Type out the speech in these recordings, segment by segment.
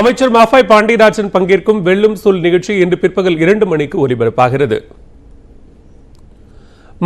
அமைச்சர் மாஃபாய் பாண்டியராஜன் பங்கேற்கும் வெள்ளும் சொல் நிகழ்ச்சி இன்று பிற்பகல் இரண்டு மணிக்கு ஒலிபரப்பாகிறது.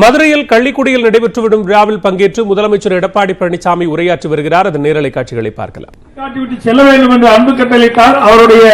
மதுரையில் கள்ளிக்குடியில் நடைபெற்று வரும் விழாவில் பங்கேற்று முதலமைச்சர் எடப்பாடி பழனிசாமி உரையாற்றி வருகிறார். அதன் நேரலை காட்சிகளை பார்க்கலாம். காட்டிவிட்டு செல்ல வேண்டும் என்று அன்பு கட்டளைத்தார் அவருடைய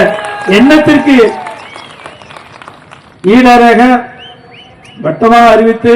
எண்ணத்திற்கு ஈடராக வட்டமாக அறிவித்து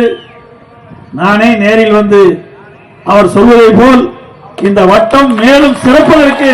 நானே நேரில் வந்து அவர் சொல்வதை போல் இந்த வட்டம் மேலும் சிறப்பதற்கு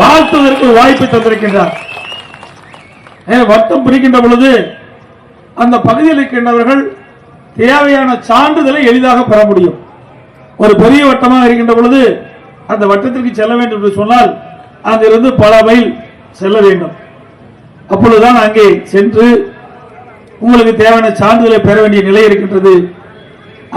வாழ்த்துவதற்கு ஒரு வாய்ப்பை தந்திருக்கின்றார். ஏ, வட்டம் பிரிக்கின்ற பொழுது அந்த பகுதியில் இருக்கின்றவர்கள் தேவையான சான்றிதழை எளிதாக பெற முடியும். ஒரு பெரிய வட்டமாக இருக்கின்ற பொழுது அந்த வட்டத்திற்கு செல்ல வேண்டும் என்று சொன்னால் அங்கிருந்து பல மைல் செல்ல வேண்டும். அப்பொழுதுதான் அங்கே சென்று உங்களுக்கு தேவையான சான்றிதழை பெற வேண்டிய நிலை இருக்கின்றது.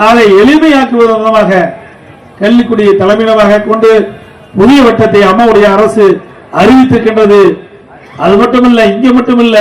அதை எளிமையாக்குவதன் மூலமாக கல்விக்குடியை தலைமையிடமாக கொண்டு புதிய வட்டத்தை அம்மாவுடைய அரசு அறிவித்திருக்கின்றது. அது மட்டுமல்ல இங்கே மட்டுமல்ல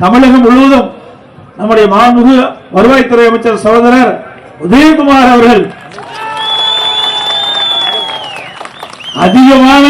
தமிழகம் முழுவதும் நம்முடைய மாண்புமிகு வருவாய்த்துறை அமைச்சர் சகோதரர் உதயகுமார் அவர்கள் அதிகமான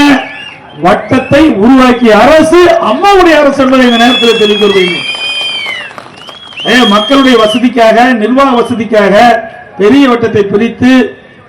வட்டத்தை உருவாக்கிய அரசு அம்மாவுடைய அரசு என்பதை இந்த நேரத்தில் தெரிந்து கொள்கிறேன் மக்களுடைய வசதிக்காக நிர்வாக வசதிக்காக பெரிய வட்டத்தை பிரித்து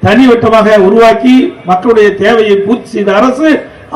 தனி வட்டமாக உருவாக்கி மக்களுடைய தேவையை பூர்த்தி செய்த அரசு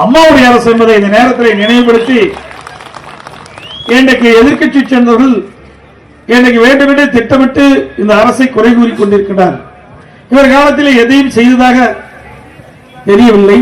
அம்மாவுடைய அரசு என்பதை இந்த நேரத்தில் நினைவுபடுத்தி இன்றைக்கு எதிர்க்கட்சி சேர்ந்தவர்கள் இன்றைக்கு வேண்டுமென்றே திட்டமிட்டு இந்த அரசை குறை கூறி கொண்டிருக்கிறார் இவர் காலத்தில் எதையும் செய்ததாக தெரியவில்லை.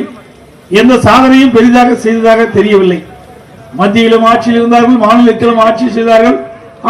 எந்த சாதனையும் பெரிதாக செய்ததாக தெரியவில்லை. மத்தியிலும் ஆட்சியில் இருந்தார்கள் மாநிலத்திலும் ஆட்சி செய்தார்கள்.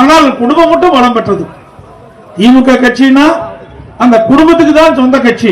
ஆனால் குடும்பம் மட்டும் வளம் பெற்றது. திமுக கட்சினா அந்த குடும்பத்துக்கு தான் சொந்த கட்சி.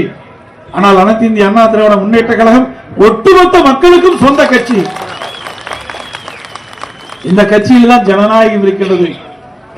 ஆனால் அனைத்து இந்திய அண்ணா திராவிட முன்னேற்ற கழகம் ஒட்டுமொத்த மக்களுக்கும் சொந்த கட்சி. இந்த கட்சியில் தான் ஜனநாயகம் இருக்கின்றது.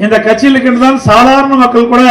இந்த கட்சியில் இருக்கின்றதான் சாதாரண மக்கள் கூட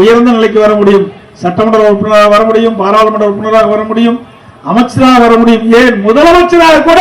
உயர்ந்த நிலைக்கு வர முடியும். சட்டமன்ற உறுப்பினராக வர முடியும் பாராளுமன்ற உறுப்பினராக வர முடியும் அமைச்சராக வர முடியும். ஏன்? முதலமைச்சராக கூட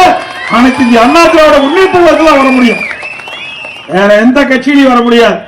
அனைத்து இந்திய அண்ணா திராவிட முன்னேற்ற வர முடியும். வேற எந்த கட்சியிலையும் வர முடியாது.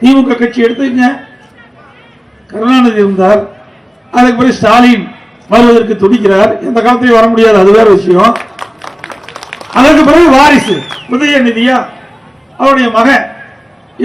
திமுக கட்சி எடுத்துக்கங்க. கருணாநிதி இருந்தார். அதுக்கு பிறகு ஸ்டாலின் வருவதற்கு துடிக்கிறார். எந்த காலத்திலையும் வர முடியாது. அது வேற விஷயம். அதற்கு பிறகு வாரிசு உதயநிதியா அவருடைய மகன்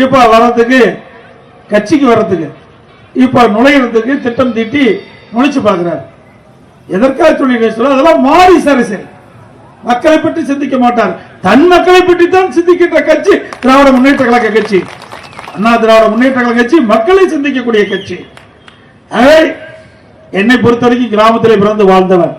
இப்ப வர்றதுக்கு கட்சிக்கு வர்றதுக்கு இப்ப நுழையிறதுக்கு திட்டம் தீட்டி நுழைச்சு பார்க்கிறார். எதற்காக சொல்லி சொல்ல அதெல்லாம் வாரிசு அரசியல் மக்களை பற்றி சிந்திக்க மாட்டார். தன் மக்களை பற்றி தான் சிந்திக்கின்ற கட்சி திராவிட முன்னேற்ற கழக கட்சி. அண்ணா திராவிட முன்னேற்ற கழக கட்சி மக்களை சிந்திக்கக்கூடிய கட்சி. என்னை பொறுத்த வரைக்கும் கிராமத்திலே பிறந்து வாழ்ந்தவர்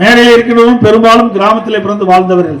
மேலே இருக்கின்றவரும் பெரும்பாலும் கிராமத்திலே பிறந்து வாழ்ந்தவர்கள்.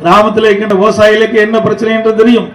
கிராமத்தில் இருக்கின்ற விவசாயிகளுக்கு என்ன பிரச்சனை என்று தெரியும்.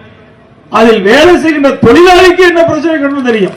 அதில் வேலை செய்கின்ற தொழிலாளிக்கு என்ன பிரச்சனை என்று தெரியும்.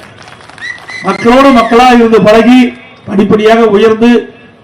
மக்களோடு மக்களாக இருந்து பழகி படிப்படியாக உயர்ந்து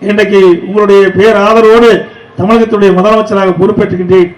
இன்றைக்கு உங்களுடைய பேர் ஆதரவோடு தமிழகத்துடைய முதலமைச்சராக பொறுப்பேற்றுகின்றேன்.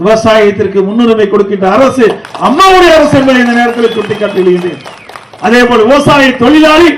விவசாயத்திற்கு முன்னுரிமை கொடுக்கின்ற அரசு அம்மாவுடைய அரசு என்பதை இந்த நேரத்தில் சுட்டிக்காட்டுகின்றேன் அதே போல விவசாய தொழிலாளி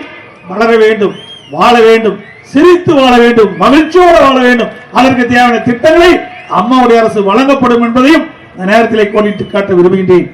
வளர வேண்டும் வாழ வேண்டும் சிரித்து வாழ வேண்டும் மகிழ்ச்சியோடு வாழ வேண்டும். அதற்கு தேவையான திட்டங்களை அம்மாவுடைய அரசு வழங்கப்படும் என்பதையும் இந்த நேரத்தில் கோடிட்டு காட்ட விரும்புகின்றேன்.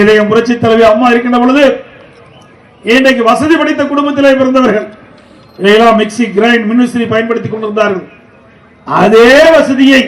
இதயம் புரட்சி தலைவி அம்மா இருக்கின்ற பொழுது இன்றைக்கு வசதி படைத்த குடும்பத்திலே பிறந்தவர்கள் இதையெல்லாம் மிக்சி கிரைண்ட் மின்விசிறி பயன்படுத்திக் கொண்டிருந்தார்கள். அதே வசதியை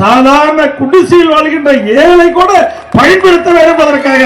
சாதாரண குடிசையில் வாழ்கின்ற ஏழை கூட பயன்படுத்த வேண்டும் அதற்காக.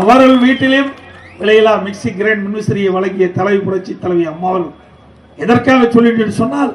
அவர்கள் வீட்டிலும் விலையில்லா மிக்சி கிரைண்ட் மின்விசிறியை வழங்கிய தலைவி புரட்சி தலைவி அம்மாவர்கள் எதற்காக சொல்லிட்டு சொன்னால்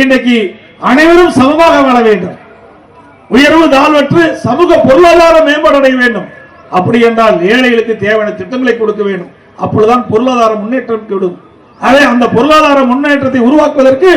இன்றைக்கு அனைவரும் சமமாக வாழ வேண்டும். உயர்வு தாழ்வற்று சமூக பொருளாதார மேம்பாடு அடைய வேண்டும். அப்படி என்றால் ஏழைகளுக்கு தேவையான திட்டங்களை கொடுக்க வேண்டும். அப்பொழுதுதான் பொருளாதார முன்னேற்றம் கெடும். அதே அந்த பொருளாதார முன்னேற்றத்தை உருவாக்குவதற்கு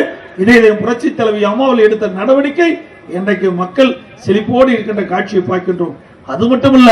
இதே புரட்சி தலைவி அம்மாவில் எடுத்த நடவடிக்கை இன்றைக்கு மக்கள் செழிப்போடு இருக்கின்ற காட்சியை பார்க்கின்றோம். அது மட்டுமல்ல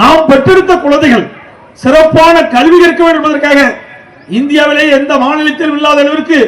நாம் பெற்றெடுத்த குழந்தைகள் சிறப்பான கல்வி கற்க வேண்டும் என்பதற்காக இந்தியாவிலே எந்த மாநிலத்திலும் இல்லாத அளவிற்கு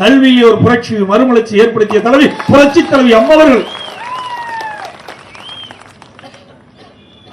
கல்வியை ஒரு புரட்சி மறுமலர்ச்சி ஏற்படுத்திய தலைவி புரட்சி தலைவி அம்மவர்கள்.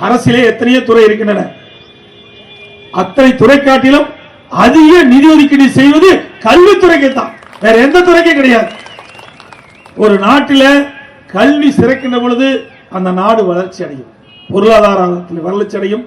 அரசிலே எத்தனையோ துறை இருக்கின்றன. அத்தனை துறை காட்டிலும் அதிக நிதி ஒதுக்கீடு செய்வது கல்வித்துறைக்கு தான். வேற எந்த துறைக்கும் கிடையாது. ஒரு நாட்டில கல்வி சிறக்கின்ற பொழுது அந்த நாடு வளர்ச்சி அடையும். பொருளாதாரத்தில் வளர்ச்சி அடையும்.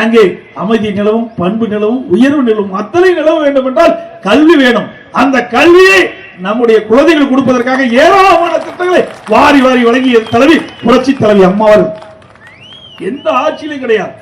அங்கே அமைதி நிலவும் பண்பு நிலவும் உயர்வு நிலவும் அத்தனை நிலவ வேண்டும் என்றால் கல்வி வேணும். அந்த கல்வியை நம்முடைய குழந்தைகள் கொடுப்பதற்காக ஏராளமான திட்டங்களை வாரி வாரி வழங்கிய தலைவி புரட்சி தலைவி அம்மா எந்த ஆட்சியிலும் கிடையாது.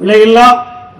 விலையில்லா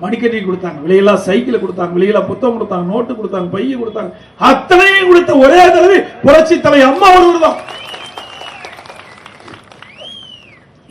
மடிக்கட்டி கொடுத்தாங்க. விலையில்லா சைக்கிள் கொடுத்தாங்க. விலையில்லா புத்தகம் கொடுத்தாங்க. நோட்டு கொடுத்தாங்க. பைய கொடுத்தாங்க. அத்தனையும் கொடுத்த ஒரே தலைவி புரட்சி தலைவி அம்மா அவர்கள் தான்.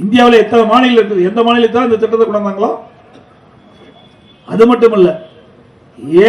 இந்தியாவில் எத்தனை மாநிலம் இருக்குது? எந்த மாநிலத்தில் தான் இந்த திட்டத்தை கொண்டு வந்தாங்களோ? அது மட்டுமல்ல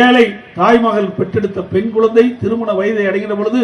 ஏழை தாய்மகள் பெற்றெடுத்த பெண் குழந்தை திருமண வயதை அடைகிற பொழுது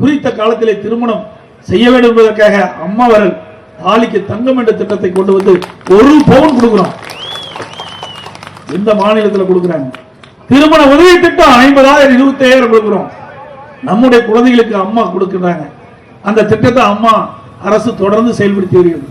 குறித்த காலத்திலே திருமணம் செய்ய வேண்டும் என்பதற்காக அம்மா அவர்கள் தாலிக்கு தங்கம் என்ற திட்டத்தை கொண்டு வந்து ஒரு பவுன் கொடுக்கிறோம். எந்த மாநிலத்தில் கொடுக்குறாங்க? திருமண உதவி திட்டம் ஐம்பதாயிரம் இருபத்தி ஐயாயிரம் கொடுக்கிறோம். நம்முடைய குழந்தைகளுக்கு அம்மா கொடுக்கிறாங்க. அந்த திட்டத்தை அம்மா அரசு தொடர்ந்து செயல்படுத்தி வருகிறது.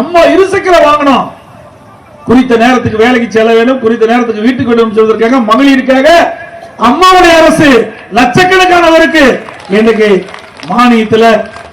அம்மா இருசக்கர வாங்கணும் குறித்த நேரத்துக்கு வேலைக்கு செல்ல வேண்டும் குறித்த நேரத்துக்கு வீட்டுக்கு வேண்டும் சொல்வதற்காக மகளிருக்காக அம்மாவுடைய அரசு லட்சக்கணக்கானவருக்கு இன்னைக்கு மானியத்துல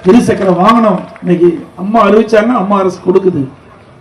இருசக்கர வாகனம் இன்னைக்கு அம்மா அறிவிச்சாங்க அம்மா அரசு கொடுக்குது.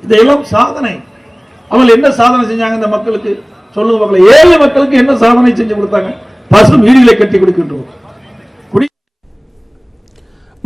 இதெல்லாம் சாதனை. அவள் என்ன சாதனை செஞ்சாங்க இந்த மக்களுக்கு? சொல்லுங்க மக்களே. ஏழை மக்களுக்கு என்ன சாதனை செஞ்சு கொடுத்தாங்க? பசு வீடுகளை கட்டி கொடுக்கின்றோம்.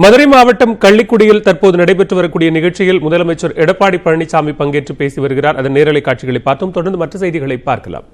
மதுரை மாவட்டம் கள்ளிக்குடியில் தற்போது நடைபெற்று வரக்கூடிய நிகழ்ச்சியில் முதலமைச்சர் எடப்பாடி பழனிசாமி பங்கேற்று பேசி வருகிறார். அதன் நேரலை காட்சிகளை பார்த்தோம். தொடர்ந்து மற்ற செய்திகளை பார்க்கலாம்.